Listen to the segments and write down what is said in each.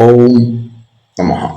ఓం నమ.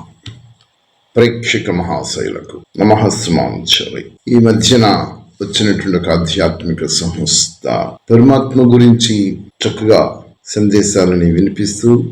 ప్రేక్షక మహాశైలకు నమస్మాంచరి ఈ మధ్యన వచ్చినటువంటి ఒక ఆధ్యాత్మిక సంస్థ పరమాత్మ గురించి చక్కగా సందేశాలని వినిపిస్తూ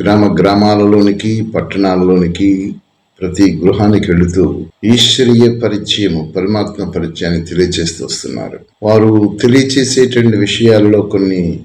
గ్రామ గ్రామాలలోనికి పట్టణాలలోనికి ప్రతి గృహానికి వెళుతూ ఈశ్వరీయ పరిచయము పరమాత్మ పరిచయాన్ని తెలియజేస్తూ వస్తున్నారు. వారు తెలియచేసేటువంటి విషయాల్లో కొన్ని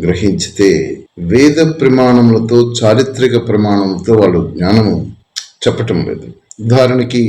గ్రహించితే వేద ప్రమాణములతో చారిత్రక ప్రమాణంతో వాళ్ళు జ్ఞానము చెప్పటం లేదు. ఉదాహరణకి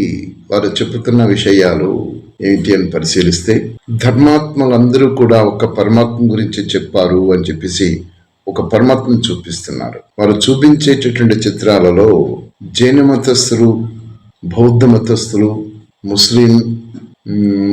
వారు చెబుతున్న విషయాలు ఏంటి అని పరిశీలిస్తే ధర్మాత్మలందరూ కూడా ఒక పరమాత్మ గురించి చెప్పారు అని చెప్పేసి ఒక పరమాత్మను చూపిస్తున్నారు. వారు చూపించేటటువంటి చిత్రాలలో జైన మతస్థులు బౌద్ధ మతస్థులు ముస్లిం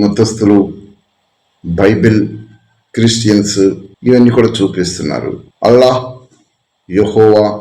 మతస్థులు బైబిల్ క్రిస్టియన్స్ ఇవన్నీ కూడా చూపిస్తున్నారు. అల్లాహ్ యహోవా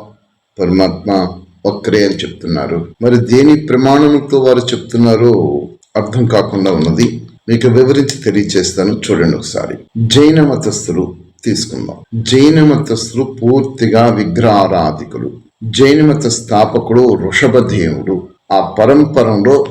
పరమాత్మ ఒక్కరే అని చెప్తున్నారు. మరి దేని ప్రమాణంతో వారు చెప్తున్నారో అర్థం కాకుండా ఉన్నది. మీకు వివరించి తెలియజేస్తాను. చూడండి ఒకసారి. జైన మతస్థులు తీసుకుందాం. జైన మతస్థులు పూర్తిగా విగ్రహారాధికులు. జైన మత స్థాపకుడు వృషభదేవుడు ఆ పరంపరంలో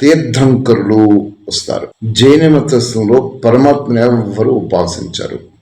తీర్థంకరులు వస్తారు. జైన మతస్థంలో పరమాత్మను ఎవరు ఉపాసించారు?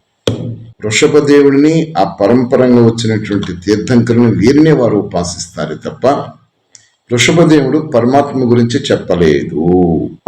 వృషభదేవుడిని ఆ పరంపరంగా వచ్చినటువంటి తీర్థంకరుని వీరినే వారు ఉపాసిస్తారు తప్ప వృషభదేవుడు పరమాత్మ గురించి చెప్పలేదు.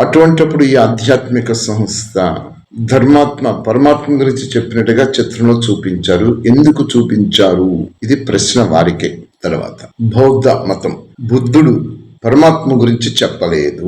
అటువంటప్పుడు ఈ ఆధ్యాత్మిక సంస్థ ధర్మాత్మ పరమాత్మ గురించి చెప్పినట్టుగా చిత్రంలో చూపించారు. ఎందుకు చూపించారు? ఇది ప్రశ్న వారికే. తర్వాత బౌద్ధ మతం. బుద్ధుడు పరమాత్మ గురించి చెప్పలేదు.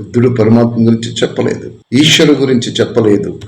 బుద్ధుడు పరమాత్మ గురించి చెప్పలేదు. ఈశ్వరు గురించి చెప్పలేదు.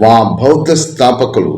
వా బౌద్ధ స్థాపకులు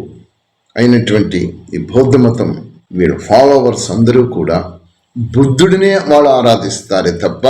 అయినటువంటి ఈ బౌద్ధ మతం వీళ్ళ ఫాలోవర్స్ అందరూ కూడా బుద్ధుడినే వాళ్ళు ఆరాధిస్తారే తప్ప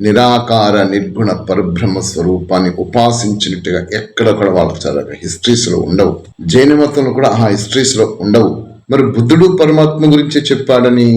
నిరాకార నిర్గుణ పరబ్రహ్మ స్వరూపాన్ని ఉపాసించినట్టుగా ఎక్కడ కూడా వాళ్ళ చాలా హిస్టరీస్లో ఉండవు. జైన మతంలో కూడా ఆ హిస్టరీస్లో ఉండవు. మరి బుద్ధుడు పరమాత్మ గురించి చెప్పాడని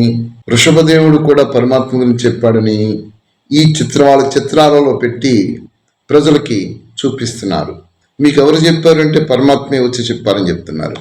వృషభదేవుడు కూడా పరమాత్మ గురించి చెప్పాడని ఈ చిత్ర వాళ్ళ చిత్రాలలో పెట్టి ప్రజలకి చూపిస్తున్నారు. మీకు ఎవరు చెప్పారంటే పరమాత్మే వచ్చి చెప్పారని చెప్తున్నారు.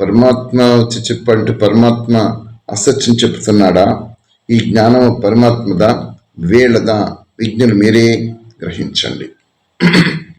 పరమాత్మ వచ్చి చెప్పారంటే పరమాత్మ అసత్యం చెప్తున్నాడా? ఈ జ్ఞానం పరమాత్మదా? వేళదా? విజ్ఞులు మీరే గ్రహించండి.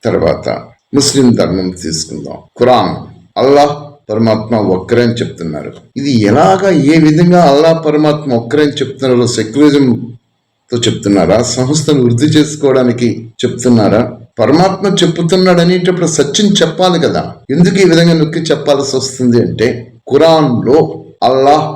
తర్వాత ముస్లిం ధర్మం తీసుకుందాం. ఖురాన్ అల్లాహ్ పరమాత్మ ఒక్కరే అని చెప్తున్నారు. ఇది ఎలాగా ఏ విధంగా అల్లాహ్ పరమాత్మ ఒక్కరే అని చెప్తున్నారో సెక్యులరిజంతో చెప్తున్నారా? సంస్థను వృద్ధి చేసుకోవడానికి చెప్తున్నారా? పరమాత్మ చెప్పుతున్నాడు అనేటప్పుడు సత్యం చెప్పాలి కదా. ఎందుకు ఈ విధంగా నొక్కి చెప్పాల్సి వస్తుంది అంటే ఖురాన్లో అల్లాహ్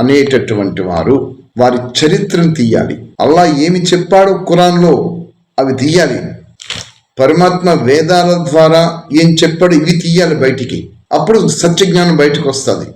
అనేటటువంటి వారు వారి చరిత్రను తీయాలి. అల్లాహ్ ఏమి చెప్పాడో ఖురాన్లో అవి తీయాలి. పరమాత్మ వేదాల ద్వారా ఏం చెప్పాడు ఇవి తీయాలి బయటికి. అప్పుడు సత్య జ్ఞానం బయటకు వస్తుంది.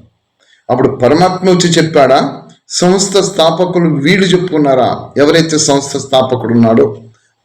అప్పుడు పరమాత్మ వచ్చి చెప్పాడా సంస్థ స్థాపకులు వీళ్ళు చెప్పుకున్నారా? ఎవరైతే సంస్థ స్థాపకుడు ఉన్నాడో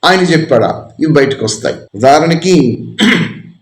ఆయన చెప్పాడా ఇవి బయటకు వస్తాయి. ఉదాహరణకి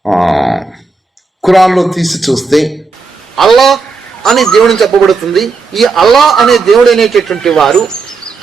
ఆ, ఖురాన్లో తీసి చూస్తే అల్లా అని దేవుడు చెప్పబడుతుంది. ఈ అల్లా అనే దేవుడు అనేటటువంటి వారు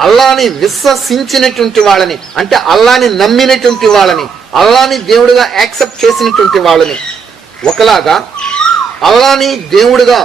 అల్లాని విశ్వసించినటువంటి వాళ్ళని అంటే అల్లాని నమ్మినటువంటి వాళ్ళని అల్లాని దేవుడిగా యాక్సెప్ట్ చేసినటువంటి వాళ్ళని ఒకలాగా అల్లాని దేవుడిగా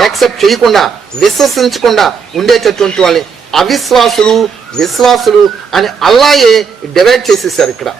యాక్సెప్ట్ చేయకుండా విశ్వసించకుండా ఉండేటటువంటి వాళ్ళని అవిశ్వాసులు విశ్వాసులు అని అల్లాయే డివైడ్ చేసేసారు ఇక్కడ.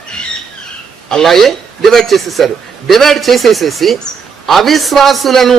అల్లాయే డివైడ్ చేసేసారు. డివైడ్ చేసేసేసి అవిశ్వాసులను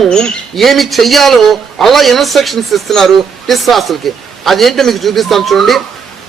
ఏమి చెయ్యాలో అల్లా ఇన్స్ట్రక్షన్స్ ఇస్తున్నారు విశ్వాసులకి. అదేంటో మీకు చూపిస్తాను చూడండి.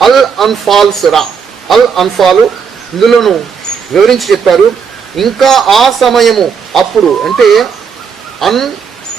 అల్ అన్ఫాల్ సురా. అల్ అన్ఫాలు ఇందులోను వివరించి చెప్పారు. ఇంకా ఆ సమయము అప్పుడు అంటే అన్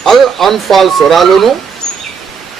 అల్ అన్ఫాల్ సురాలోను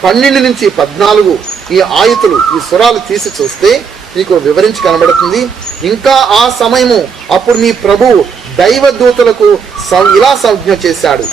పన్నెండు నుంచి పద్నాలుగు ఈ ఆయుతులు ఈ స్వరాలు తీసి చూస్తే మీకు వివరించి కనబడుతుంది. ఇంకా ఆ సమయము అప్పుడు మీ ప్రభు దైవదూతలకు ఇలా సంజ్ఞ చేశాడు.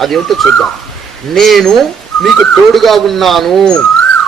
అదేమిటో చూద్దాం. నేను మీకు తోడుగా ఉన్నాను.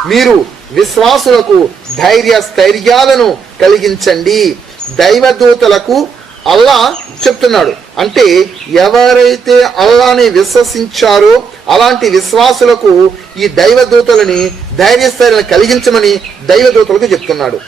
మీరు విశ్వాసులకు ధైర్య స్థైర్యాలను కలిగించండి. దైవదూతలకు అల్లా చెప్తున్నాడు. అంటే ఎవరైతే అల్లాని విశ్వసించారో అలాంటి విశ్వాసులకు ఈ దైవదూతలని ధైర్యస్థైర్యాలను కలిగించమని దైవదూతలకు చెప్తున్నాడు.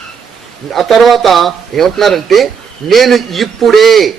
ఆ తర్వాత ఏమంటున్నారంటే నేను ఇప్పుడే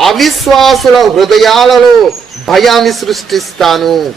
అవిశ్వాసుల హృదయాలలో భయాన్ని సృష్టిస్తాను.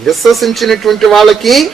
విశ్వసించినటువంటి వాళ్ళకి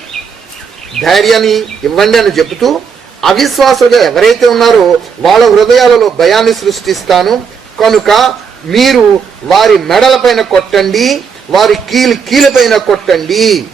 ధైర్యాన్ని ఇవ్వండి అని చెబుతూ అవిశ్వాసులుగా ఎవరైతే ఉన్నారో వాళ్ళ హృదయాలలో భయాన్ని సృష్టిస్తాను. కనుక మీరు వారి మెడలపైన కొట్టండి వారి కీలు కీలుపైన కొట్టండి.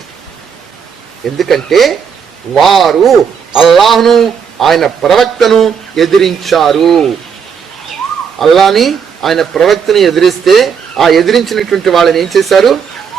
ఎందుకంటే వారు అల్లాహ్ను ఆయన ప్రవక్తను ఎదిరించారు. అల్లాని ఆయన ప్రవక్తను ఎదిరిస్తే ఆ ఎదిరించినటువంటి వాళ్ళని ఏం చేశారు?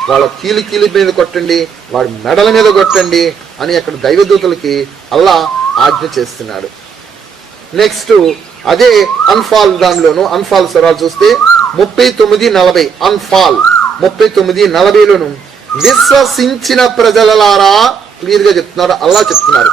వాళ్ళ కీలు కీలు మీద కొట్టండి వాడి మెడల మీద కొట్టండి అని అక్కడ దైవదూతలకి అల్లా ఆజ్ఞ చేస్తున్నాడు. నెక్స్ట్ అదే అన్ఫాల్ దానిలోను అన్ఫాల్ స్వరాలు చూస్తే ముప్పై తొమ్మిది నలభై. అన్ఫాల్ ముప్పై తొమ్మిది నలభైలోను. విశ్వసించిన ప్రజలలారా క్లియర్గా చెప్తున్నారు అల్లా చెప్తున్నారు.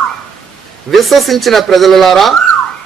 విశ్వసించిన ప్రజలలారా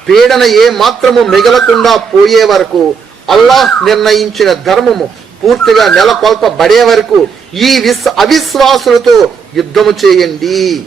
పీడన ఏ మాత్రము మిగలకుండా పోయే వరకు అల్లాహ్ నిర్ణయించిన ధర్మము పూర్తిగా నెలకొల్పబడే వరకు ఈ విశ్వ అవిశ్వాసులతో యుద్ధము చేయండి.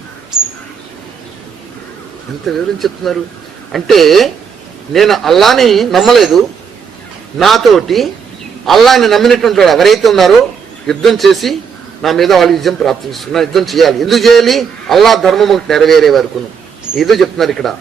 ఎంత వివరించి చెప్తున్నారు? అంటే నేను అల్లాని నమ్మలేదు. నాతోటి అల్లాని నమ్మినటువంటి వాడు ఎవరైతే ఉన్నారో యుద్ధం చేసి నా మీద వాళ్ళు విజయం ప్రార్థిస్తున్నా యుద్ధం చేయాలి. ఎందుకు చేయాలి? అల్లా ధర్మము నెరవేరే వరకును. ఏదో చెప్తున్నారు ఇక్కడ.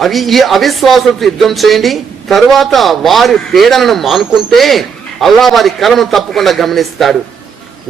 అవి ఈ అవిశ్వాసంతో యుద్ధం చేయండి. తరువాత వారి పీడనను మానుకుంటే అల్లా వారి కర్మను తప్పకుండా గమనిస్తాడు.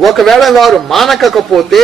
ఒకవేళ వారు మానకపోతే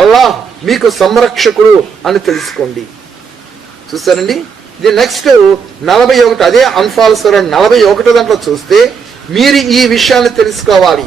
అల్లాహ్ మీకు సంరక్షకుడు అని తెలుసుకోండి. చూసారండి ఇది నెక్స్ట్ నలభై ఒకటి అదే అన్ఫాల్ స్వరం నలభై ఒకటి దాంట్లో చూస్తే మీరు ఈ విషయాన్ని తెలుసుకోవాలి.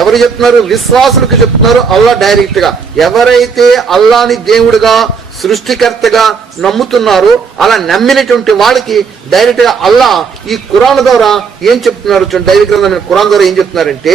ఎవరు చెప్తున్నారు? విశ్వాసులకు చెప్తున్నారు అల్లా డైరెక్ట్గా ఎవరైతే అల్లాని దేవుడిగా సృష్టికర్తగా నమ్ముతున్నారో అలా నమ్మినటువంటి వాళ్ళకి డైరెక్ట్గా అల్లా ఈ కురాన్ ద్వారా ఏం చెప్తున్నారు చూడండి? దైవ గ్రంథమైన కురాన్ ద్వారా ఏం చెప్తున్నారంటే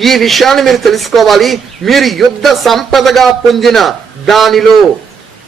ఈ విషయాన్ని మీరు తెలుసుకోవాలి. మీరు యుద్ధ సంపదగా పొందిన దానిలో.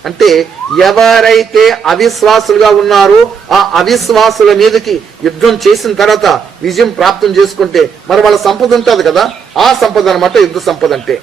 అంటే ఎవరైతే అవిశ్వాసులుగా ఉన్నారో ఆ అవిశ్వాసుల మీదకి యుద్ధం చేసిన తర్వాత విజయం ప్రాప్తం చేసుకుంటే మరి వాళ్ళ సంపద ఉంటుంది కదా? ఆ సంపద అనమాట యుద్ధ సంపద అంటే.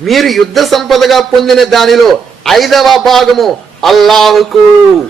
మీరు యుద్ధ సంపదగా పొందిన దానిలో ఐదవ భాగము అల్లాహుకు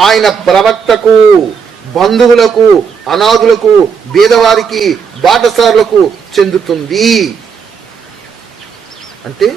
ఆయన ప్రవక్తకు. బంధువులకు అనాథులకు బీదవారికి బాటసారులకు చెందుతుంది. అంటే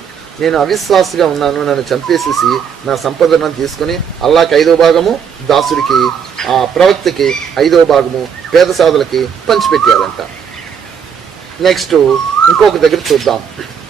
నేను అవిశ్వాసగా ఉన్నాను నన్ను చంపేసేసి నా సంపదను తీసుకుని అల్లాకి ఐదో భాగము దాసుడికి ఆ ప్రవక్తకి ఐదో భాగము పేద సాధులకి పంచిపెట్టేయాలంట. నెక్స్ట్ ఇంకొక దగ్గర చూద్దాం.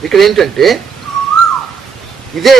ఇక్కడ ఏంటంటే ఇదే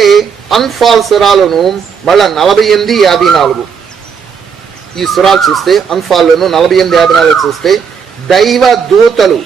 అన్ఫాల్సరాలను మళ్ళా నలభై ఎనిమిది యాభై నాలుగు. ఈ సురాలు చూస్తే అన్ఫాల్లోను నలభై ఎనిమిది యాభై నాలుగు చూస్తే దైవ దూతలు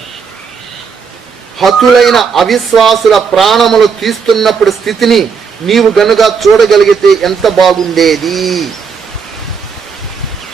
హతులైన అవిశ్వాసుల ప్రాణములు తీస్తున్నప్పుడు స్థితిని నీవు గనుక చూడగలిగితే ఎంత బాగుండేది?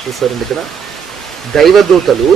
చూసారండి ఇక్కడ దైవదూతలు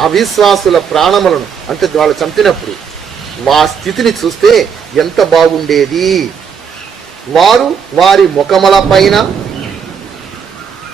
అవిశ్వాసుల ప్రాణములను అంటే వాళ్ళు చంపినప్పుడు ఆ స్థితిని చూస్తే ఎంత బాగుండేది? వారు వారి ముఖముల పైన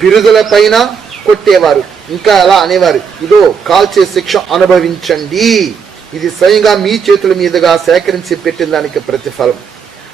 పిరుదుల పైన కొట్టేవారు. ఇంకా అలా అనేవారు. ఇదో కాల్చే శిక్ష అనుభవించండి. ఇది స్వయంగా మీ చేతుల మీదుగా సేకరించి పెట్టిన దానికి ప్రతిఫలం.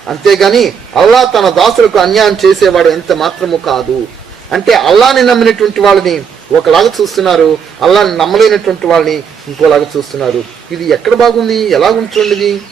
అంతేగాని అల్లా తన దాసులకు అన్యాయం చేసేవాడు ఎంత మాత్రము కాదు. అంటే అల్లాని నమ్మినటువంటి వాళ్ళని ఒకలాగా చూస్తున్నారు అల్లాని నమ్మలేనటువంటి వాళ్ళని ఇంకోలాగా చూస్తున్నారు. ఇది ఎక్కడ బాగుంది? ఎలా ఉంచండి ఇది.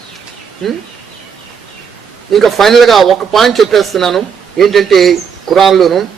ఇంకా ఫైనల్గా ఒక పాయింట్ చెప్పేస్తున్నాను. ఏంటంటే ఖురాన్లోను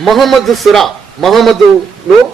మహమ్మద్ సురా మహమ్మదులో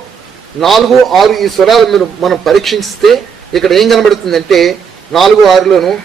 నాలుగు ఆరు ఈ స్వరాలు మీరు మనం పరీక్షిస్తే ఇక్కడ ఏం కనబడుతుందంటే నాలుగు ఆరులోను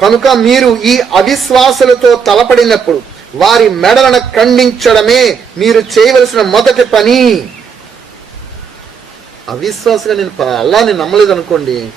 కనుక మీరు ఈ అవిశ్వాసులతో తలపడినప్పుడు వారి మెడలను ఖండించడమే మీరు చేయవలసిన మొదటి పని. అవిశ్వాసగా నేను ప- అల్లాని నమ్మలేదు అనుకోండి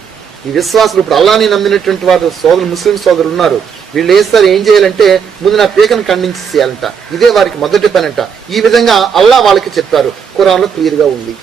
ఈ విశ్వాసులు ఇప్పుడు అల్లాని నమ్మినటువంటి వారు సోదరులు ముస్లిం సోదరులు ఉన్నారు. వీళ్ళు వేస్తారు ఏం చేయాలంటే ముందు నా పీకను ఖండించేయాలంట ఇదే వారికి మొదటి పని అంట ఈ విధంగా అల్లా వాళ్ళకి చెప్పారు. ఖురాన్లో క్లియర్గా ఉంది.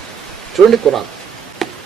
చూడండి ఖురాన్.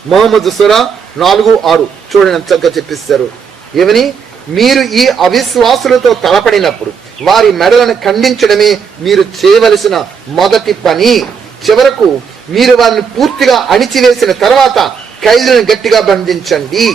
మహమ్మద్ సురా నాలుగు ఆరు. చూడండి చక్కగా చెప్పిస్తారు. ఏమని? మీరు ఈ అవిశ్వాసులతో తలపడినప్పుడు వారి మెడలను ఖండించడమే మీరు చేయవలసిన మొదటి పని. చివరకు మీరు వారిని పూర్తిగా అణిచివేసిన తర్వాత ఖైదులను గట్టిగా బంధించండి.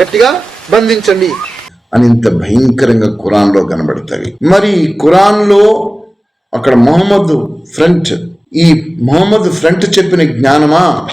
గట్టిగా బంధించండి. అని ఇంత భయంకరంగా ఖురాన్లో కనబడతాయి. మరి ఖురాన్లో అక్కడ మొహమ్మద్ ఫ్రంట్ ఈ మొహమ్మద్ ఫ్రంట్ చెప్పిన జ్ఞానమా?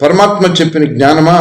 పరమాత్మ చెప్పిన జ్ఞానమా?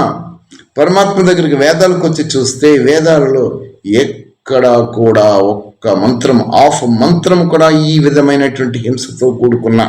పరమాత్మ దగ్గరికి వేదాలకు వచ్చి చూస్తే వేదాలలో ఎక్కడ కూడా ఒక్క మంత్రం ఆఫ్ మంత్రం కూడా ఈ విధమైనటువంటి హింసతో కూడుకున్న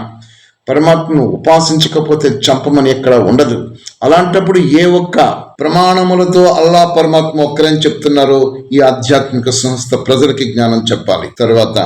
పరమాత్మను ఉపాసించకపోతే చంపమని ఎక్కడ ఉండదు. అలాంటప్పుడు ఏ ఒక్క ప్రమాణములతో అల్లా పరమాత్మ ఒక్కరని చెప్తున్నారో ఈ ఆధ్యాత్మిక సంస్థ ప్రజలకి జ్ఞానం చెప్పాలి. తర్వాత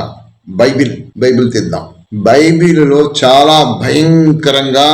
బైబిల్ బైబిల్ తిద్దాం బైబిల్లో చాలా భయంకరంగా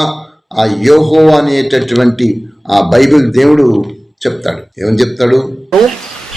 ఆ యోహో అనేటటువంటి ఆ బైబిల్ దేవుడు చెప్తాడు. ఏమని చెప్తాడు?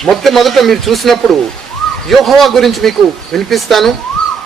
మొట్టమొదట మీరు చూసినప్పుడు యోహోవా గురించి మీకు వినిపిస్తాను.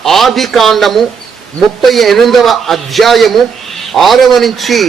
ఆది కాండము ముప్పై ఎనిమిదవ అధ్యాయము ఆరవ నుంచి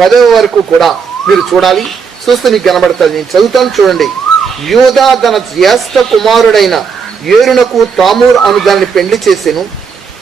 పదవ వరకు కూడా మీరు చూడాలి. చూస్తే మీకు కనబడుతుంది. నేను చదువుతాను చూడండి. యోధా తన జ్యేష్ఠ కుమారుడైన ఏరునకు తామూర్ అను దాన్ని పెళ్ళి చేసెను.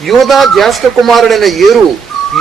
యోధా జ్యేష్ఠ కుమారుడైన ఏరు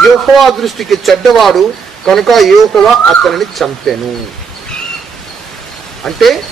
యోహోవా దృష్టికి చెడ్డవాడు కనుక యోహోవా అతనిని చంపెను. అంటే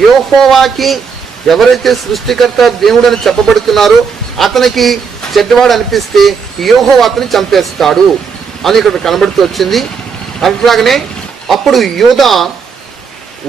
యోహోవాకి ఎవరైతే సృష్టికర్త దేవుడని చెప్పబడుతున్నారో అతనికి చెడ్డవాడు అనిపిస్తే యోహో అతని చంపేస్తాడు అని ఇక్కడ కనబడుతూ వచ్చింది. అట్లాగనే అప్పుడు యోధ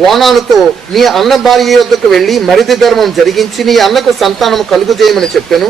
ఓనాలతో నీ అన్న భార్య యొద్దకు వెళ్ళి మరిది ధర్మం జరిగించి నీ అన్నకు సంతానము కలుగు చేయమని చెప్పాను.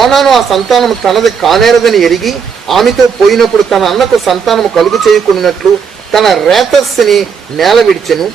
ఓనాను ఆ సంతానము తనది కానేరదని ఎరిగి ఆమెతో పోయినప్పుడు తన అన్నకు సంతానము కలుగు చేయకున్నట్లు తన రేతస్సుని నేల విడిచెను.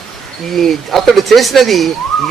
ఈ అతడు చేసినది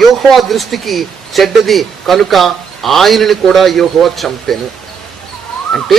యోహో దృష్టికి చెడ్డది. కనుక ఆయనని కూడా యోహోవా చంపెను. అంటే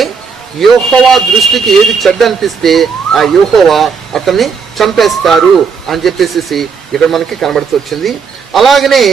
యోహోవా దృష్టికి ఏది చెడ్డ అనిపిస్తే ఆ యోహోవా అతన్ని చంపేస్తారు అని చెప్పేసి ఇక్కడ మనకి కనబడుతూ వచ్చింది అలాగనే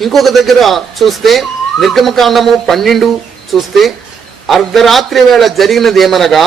ఇంకొక దగ్గర చూస్తే నిర్గమకాండము పన్నెండు చూస్తే అర్ధరాత్రి వేళ జరిగినది ఏమనగా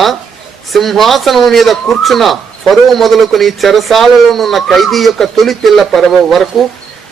సింహాసనం మీద కూర్చున్న ఫరో మొదలుకొని చెరసాలలోనున్న ఖైదీ యొక్క తొలి పిల్ల పరవ వరకు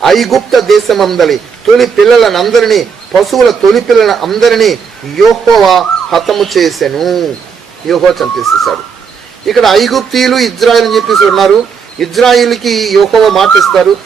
ఐగుప్త దేశమందలి తొలి పిల్లలనందరినీ పశువుల తొలి పిల్లల అందరినీ యోహోవా హతము చేసెను. యోహో చంపేసేసాడు ఇక్కడ ఐగుప్తీయులు ఇజ్రాయిల్ అని చెప్పేసి ఉన్నారు. ఇజ్రాయిల్కి యోహోవా మాటిస్తారు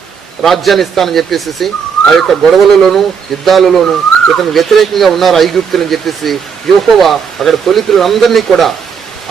రాజ్యాన్ని ఇస్తానని చెప్పేసి ఆ యొక్క గొడవలలోను యుద్ధాలలోను ఇతను వ్యతిరేకంగా ఉన్నారు ఐగుప్తులు అని చెప్పేసి యోహోవా అక్కడ తొలి పిల్లలందరినీ కూడా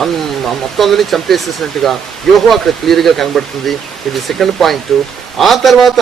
అన్- మొత్తం అందరినీ చంపేసేసినట్టుగా యోహో అక్కడ క్లియర్గా కనబడుతుంది. ఇది సెకండ్ పాయింట్. ఆ తర్వాత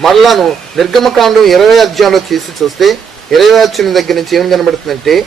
మళ్ళాను నిర్గమకాండం ఇరవై అధ్యాయంలో తీసి చూస్తే ఇరవై అధ్యాయం దగ్గర నుంచి ఏం కనబడుతుందంటే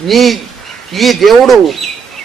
నీ ఈ దేవుడు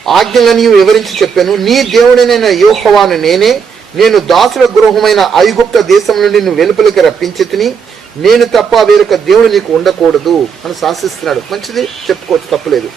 ఆజ్ఞలని వివరించి చెప్పాను. నీ దేవుడైన యోహవాను నేనే. నేను దాసుల గృహమైన ఐగుప్త దేశం నుండి నువ్వు వెలుపలికి రప్పించి తిని నేను తప్ప వేరొక దేవుడు నీకు ఉండకూడదు అని శాసిస్తున్నాడు. మంచిది చెప్పుకోవచ్చు తప్పులేదు.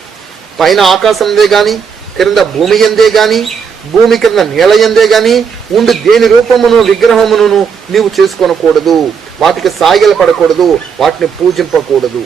పైన ఆకాశందే కానీ క్రింద భూమి ఎందే కానీ భూమి కింద నేల ఎందే గాని ఉండి దేని రూపమును విగ్రహమును నీవు చేసుకొనకూడదు. వాటికి సాగిల పడకూడదు వాటిని పూజింపకూడదు.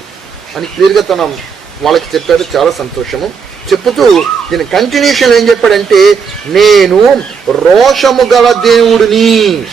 అని క్లియర్గా తన వాళ్ళకి చెప్పాడు. చాలా సంతోషము. చెప్పుతూ దీని కంటిన్యూషన్ ఏం చెప్పాడంటే నేను రోషము గల దేవుడిని.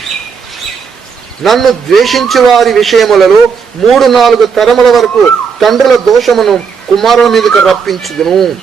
నన్ను ద్వేషించు వారి విషయములలో మూడు నాలుగు తరముల వరకు తండ్రుల దోషమును కుమారుల మీదకి రప్పించుదును.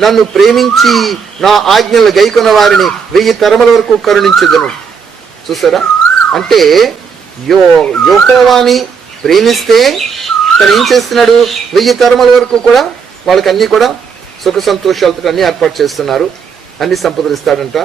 నన్ను ప్రేమించి నా ఆజ్ఞలు గైకొన్న వారిని వెయ్యి తరముల వరకు కరుణించుదును. చూసారా? అంటే యో యోహోవాని ప్రేమిస్తే తను ఏం చేస్తున్నాడు? వెయ్యి తరముల వరకు కూడా వాళ్ళకి అన్నీ కూడా సుఖ సంతోషాలతో అన్ని ఏర్పాటు చేస్తున్నారు. అన్ని సంపదలు ఇస్తాడంట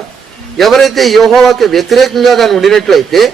ఎవరైతే యోహోవాకి వ్యతిరేకంగా కానీ ఉండినట్లయితే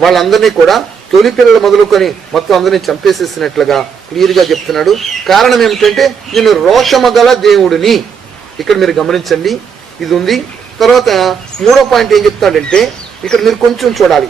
వాళ్ళందరినీ కూడా తొలి పిల్లలు మొదలుకొని మొత్తం అందరినీ చంపేసేసినట్లుగా క్లియర్గా చెప్తున్నాడు. కారణం ఏమిటంటే నేను రోషమగల దేవుడిని. ఇక్కడ మీరు గమనించండి. ఇది ఉంది. తర్వాత మూడో పాయింట్ ఏం చెప్తాడంటే ఇక్కడ మీరు కొంచెం చూడాలి.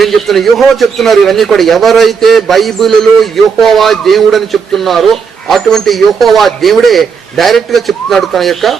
ఏం చెప్తున్నా యుహో చెప్తున్నారు ఇవన్నీ కూడా. ఎవరైతే బైబిల్లో యోహోవా దేవుడు అని చెప్తున్నారో అటువంటి యోహోవా దేవుడే డైరెక్ట్గా చెప్తున్నాడు తన యొక్క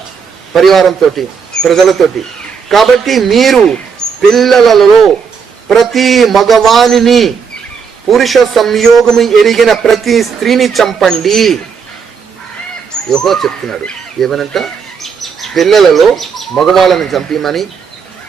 పరివారంతో ప్రజలతోటి. కాబట్టి మీరు పిల్లలలో ప్రతి మగవానిని పురుష సంయోగము ఎరిగిన ప్రతి స్త్రీని చంపండి. యోహో చెప్తున్నాడు. ఏమనంట? పిల్లలలో మగవాళ్ళని చంపేయమని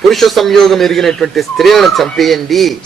పురుష సంయోగం ఎరిగినటువంటి స్త్రీలను చంపేయండి.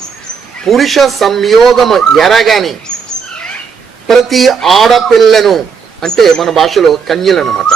పురుష సంయోగం ఎరగాని ప్రతి ఆడపిల్లను అంటే మన భాషలో కన్యలు అనమాట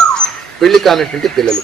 పెళ్ళి కానటువంటి పిల్లలు.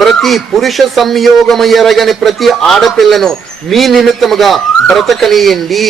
ప్రతి పురుష సంయోగము ఎరగని ప్రతి ఆడపిల్లను మీ నిమిత్తముగా బ్రతకనీయండి.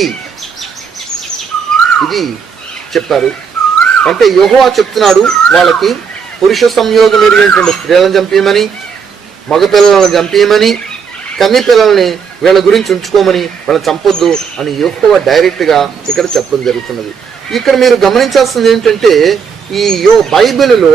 ఇది చెప్పారు అంటే యోహోవా చెప్తున్నాడు వాళ్ళకి పురుష సంయోగం ఎరిగినటువంటి స్త్రీలను చంపేయమని మగపిల్లలను చంపేయమని కన్ని పిల్లల్ని వీళ్ళ గురించి ఉంచుకోమని వాళ్ళని చంపొద్దు అని యెహోవా డైరెక్ట్గా ఇక్కడ చెప్పడం జరుగుతున్నది. ఇక్కడ మీరు గమనించాల్సింది ఏంటంటే ఈ యో బైబిల్లో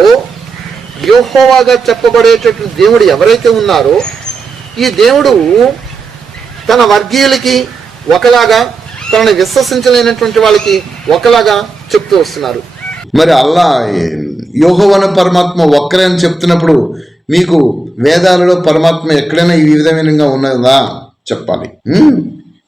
యోహోవాగా చెప్పబడేటటువంటి దేవుడు ఎవరైతే ఉన్నారో ఈ దేవుడు తన వర్గీయులకి ఒకలాగా తనని విశ్వసించలేనటువంటి వాళ్ళకి ఒకలాగా చెప్తూ వస్తున్నారు. మరి అల్లా యోహోవన పరమాత్మ ఒక్కరే అని చెప్తున్నప్పుడు మీకు వేదాలలో పరమాత్మ ఎక్కడైనా ఈ విధంగా ఉన్నదా? చెప్పాలి.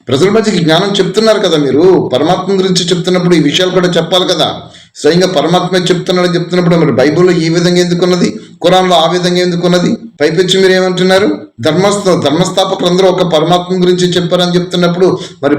ప్రజల మధ్యకి జ్ఞానం చెప్తున్నారు కదా మీరు. పరమాత్మ గురించి చెప్తున్నప్పుడు ఈ విషయాలు కూడా చెప్పాలి కదా. స్వయంగా పరమాత్మ చెప్తున్నాడని చెప్తున్నప్పుడు మరి బైబిల్లో ఈ విధంగా ఎందుకున్నది కురాన్లో ఆ విధంగా ఎందుకున్నది పైపెచ్చి మీరు ఏమంటున్నారు ధర్మస్థ ధర్మస్థాపకులు అందరూ ఒక పరమాత్మ గురించి చెప్పారని చెప్తున్నప్పుడు మరి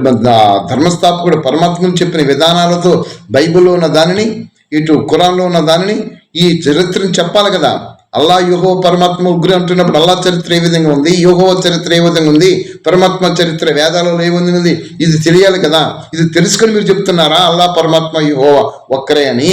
ధర్మస్థాపకుడు పరమాత్మ గురించి చెప్పిన విధానాలతో బైబిల్లో ఉన్న దానిని ఇటు కురాన్లో ఉన్న దానిని ఈ చరిత్రను చెప్పాలి కదా. అల్లా యోహో పరమాత్మ ముగ్గురు అంటున్నప్పుడు అల్లా చరిత్ర ఏ విధంగా ఉంది? యోహో చరిత్ర ఏ విధంగా ఉంది? పరమాత్మ చరిత్ర వేదాలలో ఏ ఉంది? ఇది తెలియాలి కదా. ఇది తెలుసుకొని మీరు చెప్తున్నారా? అల్లా పరమాత్మ యోహో ఒక్కరే అని.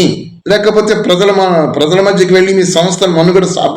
లేకపోతే ప్రజల ప్రజల మధ్యకి వెళ్ళి మీ సంస్థను మనుగడ సాప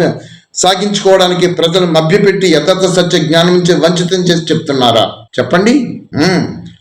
సాగించుకోవడానికి ప్రజలు మభ్యపెట్టి యథార్థ సత్య జ్ఞానం నుంచి వంచితం చేసి చెప్తున్నారా? చెప్పండి.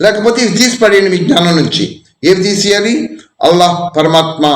లేకపోతే ఇవి తీసి పడేయండి మీ జ్ఞానం నుంచి. ఏవి తీసేయాలి? అల్లాహ్ పరమాత్మ.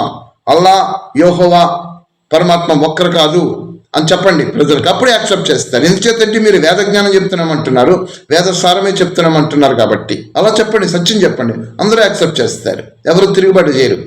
అల్లా యోహోవా పరమాత్మ ఒక్కరు కాదు అని చెప్పండి ప్రజలకు. అప్పుడే యాక్సెప్ట్ చేస్తారు ఎందుచేతంటే మీరు వేద జ్ఞానం చెప్తున్నామంటున్నారు వేద సారమే చెప్తున్నామంటున్నారు కాబట్టి. అలా చెప్పండి సత్యం చెప్పండి. అందరూ యాక్సెప్ట్ చేస్తారు. ఎవరు తిరుగుబాటు చేయరు.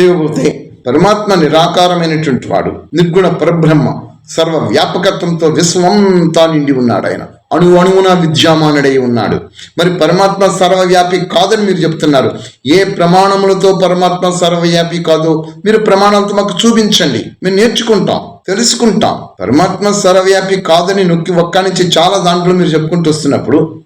ఇకపోతే పరమాత్మ నిరాకారమైనటువంటి వాడు నిర్గుణ పరబ్రహ్మ సర్వ వ్యాపకత్వంతో విశ్వంతా నిండి ఉన్నాడు ఆయన. అణు అణువున విద్యామానుడై ఉన్నాడు. మరి పరమాత్మ సర్వవ్యాపి కాదని మీరు చెప్తున్నారు. ఏ ప్రమాణములతో పరమాత్మ సర్వవ్యాపి కాదో మీరు ప్రమాణాలతో మాకు చూపించండి. మేము నేర్చుకుంటాం తెలుసుకుంటాం. పరమాత్మ సర్వవ్యాపి కాదని నొక్కి ఒక్క నుంచి చాలా దాంట్లో మీరు చెప్పుకుంటూ వస్తున్నప్పుడు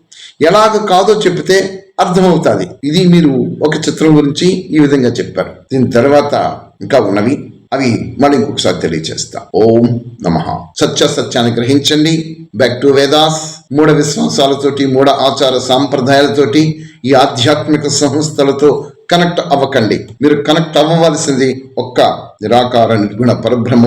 ఎలాగ కాదో చెప్తే అర్థమవుతుంది. ఇది మీరు ఒక చిత్రం గురించి ఈ విధంగా చెప్పారు. దీని తర్వాత ఇంకా ఉన్నవి. అవి మళ్ళీ ఇంకొకసారి తెలియజేస్తా ఓం నమ. సత్య సత్యాన్ని గ్రహించండి. బ్యాక్ టు వేదాస్ మూఢ విశ్వాసాలతోటి మూఢ ఆచార సాంప్రదాయాలతోటి ఈ ఆధ్యాత్మిక సంస్థలతో కనెక్ట్ అవ్వకండి. మీరు కనెక్ట్ అవ్వవలసింది ఒక్క నిరాకార నిర్గుణ పరబ్రహ్మ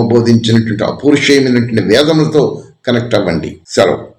బోధించినటువంటి అపూరుషేయమైనటువంటి వేదములతో కనెక్ట్ అవ్వండి. సెలవు.